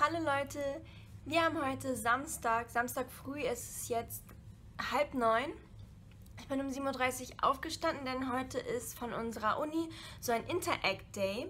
Hallo Leute, wir haben heute Samstag, Samstag früh, es ist jetzt halb neun. Ich bin um 7.30 Uhr aufgestanden, denn heute ist von unserer Uni so ein Interact Day,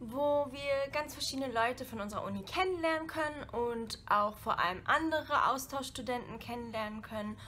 wo wir ganz verschiedene Leute von unserer Uni kennenlernen können und auch vor allem andere Austauschstudenten kennenlernen können.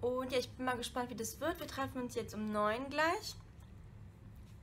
Und ja, ich bin mal gespannt, wie das wird. Wir treffen uns jetzt um neun gleich.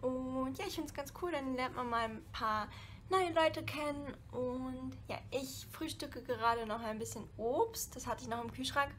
Und ja, ich finde es ganz cool, dann lernt man mal ein paar neue Leute kennen. Und ja, ich frühstücke gerade noch ein bisschen Obst. Das hatte ich noch im Kühlschrank.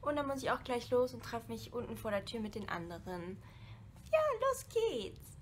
Und dann muss ich auch gleich los und treffe mich unten vor der Tür mit den anderen. Ja, los geht's!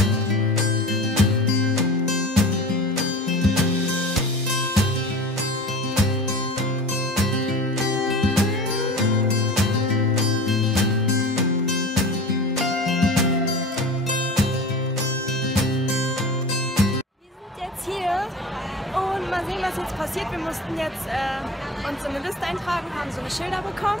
Mal sehen, was jetzt passiert. Wir mussten jetzt äh, uns in eine Liste eintragen, haben so eine Schilder bekommen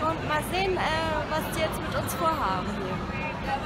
und mal sehen, äh, was die jetzt mit uns vorhaben.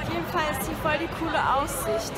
Auf jeden Fall ist hier voll die coole Aussicht.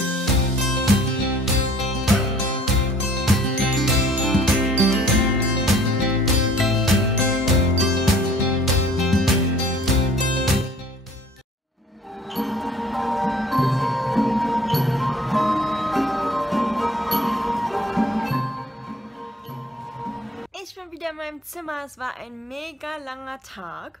In meinem Zimmer. Es war ein mega langer Tag.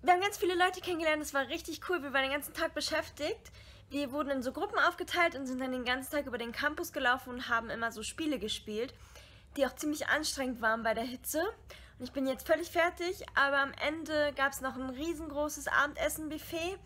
Wir haben ganz viele Leute kennengelernt. Es war richtig cool. Wir waren den ganzen Tag beschäftigt. Wir wurden in so Gruppen aufgeteilt und sind dann den ganzen Tag über den Campus gelaufen und haben immer so Spiele gespielt, die auch ziemlich anstrengend waren bei der Hitze. Und ich bin jetzt völlig fertig, aber am Ende gab es noch ein riesengroßes Abendessen-Buffet.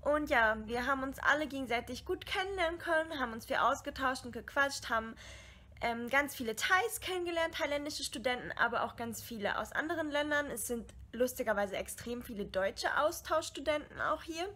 Und ja, wir haben uns alle gegenseitig gut kennenlernen können, haben uns viel ausgetauscht und gequatscht, haben ähm, ganz viele Thais kennengelernt, thailändische Studenten, aber auch ganz viele aus anderen Ländern. Es sind lustigerweise extrem viele deutsche Austauschstudenten auch hier.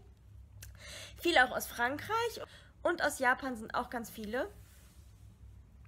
Viele auch aus Frankreich und aus Japan sind auch ganz viele.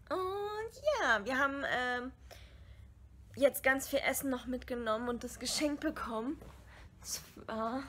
Und ja, wir haben ähm, jetzt ganz viel Essen noch mitgenommen und das Geschenk bekommen. Das war,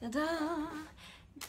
tada,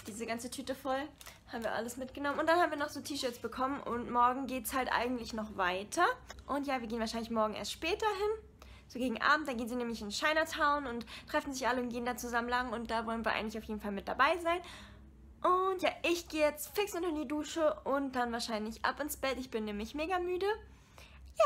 diese ganze Tüte voll haben wir alles mitgenommen. Und dann haben wir noch so T-Shirts bekommen und morgen geht es halt eigentlich noch weiter. Und ja, wir gehen wahrscheinlich morgen erst später hin, so gegen Abend. Dann gehen sie nämlich in Chinatown und treffen sich alle und gehen da zusammen lang und da wollen wir eigentlich auf jeden Fall mit dabei sein. Und ja, ich gehe jetzt fix unter die Dusche und dann wahrscheinlich ab ins Bett. Ich bin nämlich mega müde.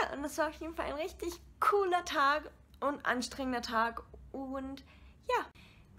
Ja, und das war auf jeden Fall ein richtig cooler Tag und anstrengender Tag. Und ja,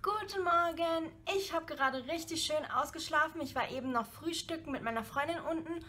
Guten Morgen, ich habe gerade richtig schön ausgeschlafen. Ich war eben noch frühstücken mit meiner Freundin unten.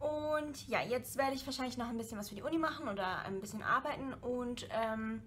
Und ja, jetzt werde ich wahrscheinlich noch ein bisschen was für die Uni machen oder ein bisschen arbeiten. Und ähm,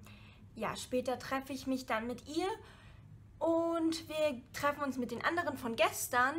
ja, später treffe ich mich dann mit ihr. Und wir treffen uns mit den anderen von gestern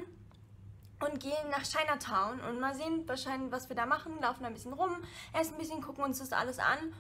und gehen nach Chinatown und mal sehen wahrscheinlich, was wir da machen. Laufen ein bisschen rum, essen ein bisschen, gucken uns das alles an.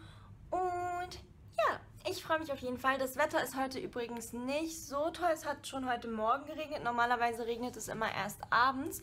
Und ja, ich freue mich auf jeden Fall. Das Wetter ist heute übrigens nicht so toll. Es hat schon heute Morgen geregnet. Normalerweise regnet es immer erst abends.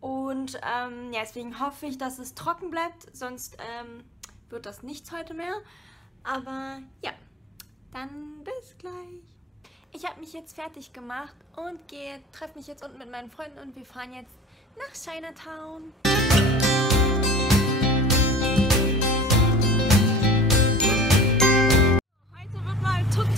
Und ähm, ja, deswegen hoffe ich, dass es trocken bleibt. Sonst ähm, wird das nichts heute mehr. Aber ja, dann bis gleich. Ich habe mich jetzt fertig gemacht und gehe, treffe mich jetzt unten mit meinen Freunden und wir fahren jetzt nach Chinatown.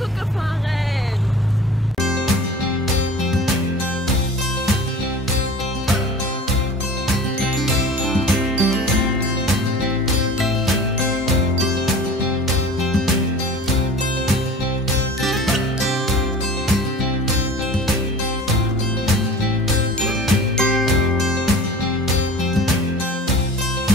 An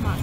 Tamarindengeschmack.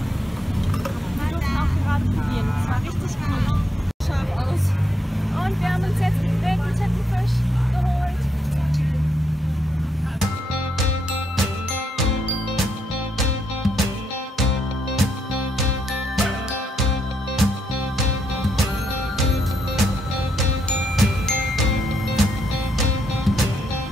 Wir durften auch gerade probieren. Es war richtig gut.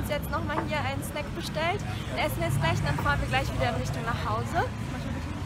Uns jetzt nochmal hier einen Snack bestellt. Wir essen jetzt gleich und dann fahren wir gleich wieder in Richtung nach Hause.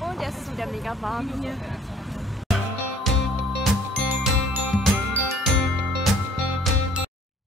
Und es ist wieder mega warm hier.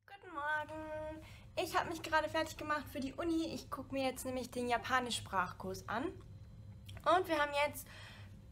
Guten Morgen. Ich habe mich gerade fertig gemacht für die Uni. Ich gucke mir jetzt nämlich den Japanisch-Sprachkurs an. Und wir haben jetzt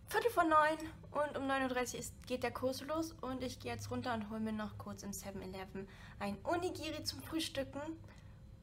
Viertel vor neun und um 9.30 Uhr geht der Kurs los und ich gehe jetzt runter und hole mir noch kurz im 7-Eleven ein Onigiri zum Frühstücken.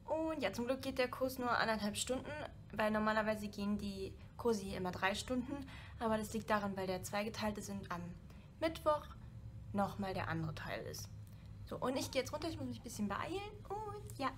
Und ja, zum Glück geht der Kurs nur anderthalb Stunden, weil normalerweise gehen die Kurse hier immer drei Stunden. Aber das liegt daran, weil der zweigeteilt ist und am Mittwoch nochmal der andere Teil ist. So, und ich gehe jetzt runter, ich muss mich ein bisschen beeilen und ja.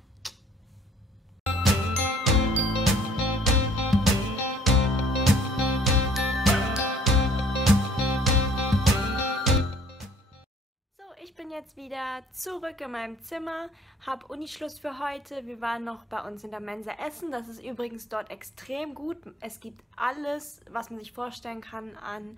Jetzt wieder zurück in meinem Zimmer, habe Unischluss für heute. Wir waren noch bei uns in der Mensa essen. Das ist übrigens dort extrem gut. Es gibt alles, was man sich vorstellen kann an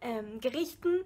ähm, Gerichten.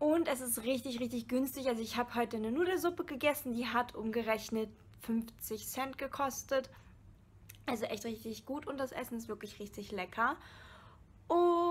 Und es ist richtig, richtig günstig. Also ich habe heute eine Nudelsuppe gegessen, die hat umgerechnet 50 Cent gekostet. Also echt richtig gut und das Essen ist wirklich richtig lecker. Und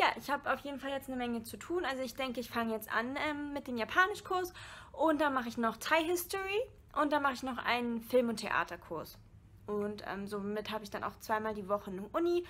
ja, ich habe auf jeden Fall jetzt eine Menge zu tun. Also ich denke, ich fange jetzt an ähm, mit dem Japanischkurs und dann mache ich noch Thai History und dann mache ich noch einen Film- und Theaterkurs. Und ähm, somit habe ich dann auch zweimal die Woche eine Uni.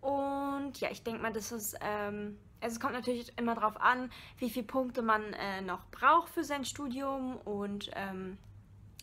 Und ja, ich denke mal, das ist, ähm, also es kommt natürlich immer darauf an, wie viele Punkte man äh, noch braucht für sein Studium und ähm,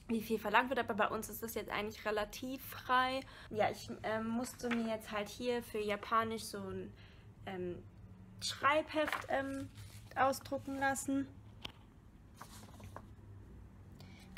wie viel verlangt wird, aber bei uns ist das jetzt eigentlich relativ frei. Ja, ich ähm, musste mir jetzt halt hier für Japanisch so ein ähm, Schreibheft ähm, ausdrucken lassen.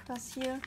Das hier,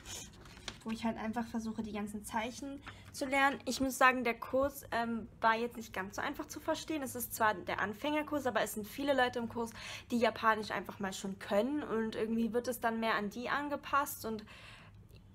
wo ich halt einfach versuche, die ganzen Zeichen zu lernen. Ich muss sagen, der Kurs ähm, war jetzt nicht ganz so einfach zu verstehen. Es ist zwar der Anfängerkurs, aber es sind viele Leute im Kurs, die Japanisch einfach mal schon können und irgendwie wird es dann mehr an die angepasst und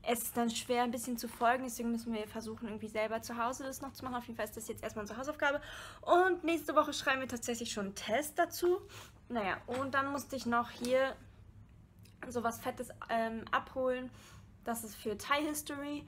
es ist dann schwer ein bisschen zu folgen, deswegen müssen wir versuchen, irgendwie selber zu Hause das noch zu machen. Auf jeden Fall ist das jetzt erstmal unsere Hausaufgabe. Und nächste Woche schreiben wir tatsächlich schon einen Test dazu. Naja, und dann musste ich noch hier sowas Fettes ähm, abholen. Das ist für Thai History.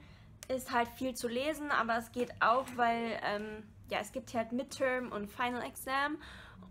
Ist halt viel zu lesen, aber es geht auch, weil ähm, ja, es gibt hier halt Midterm und Final Exam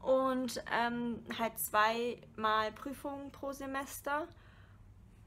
und ähm, halt zweimal Prüfungen pro Semester.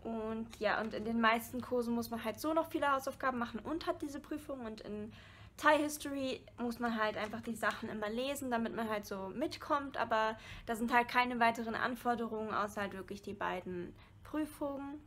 Und ja, und in den meisten Kursen muss man halt so noch viele Hausaufgaben machen und hat diese Prüfung. Und in Thai History muss man halt einfach die Sachen immer lesen, damit man halt so mitkommt. Aber da sind halt keine weiteren Anforderungen, außer halt wirklich die beiden Prüfungen.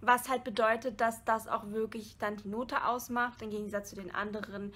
Was halt bedeutet, dass das auch wirklich dann die Note ausmacht, im Gegensatz zu den anderen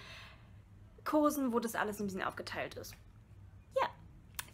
Kursen, wo das alles ein bisschen aufgeteilt ist. Ja,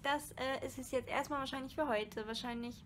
das äh, ist es jetzt erstmal wahrscheinlich für heute. Wahrscheinlich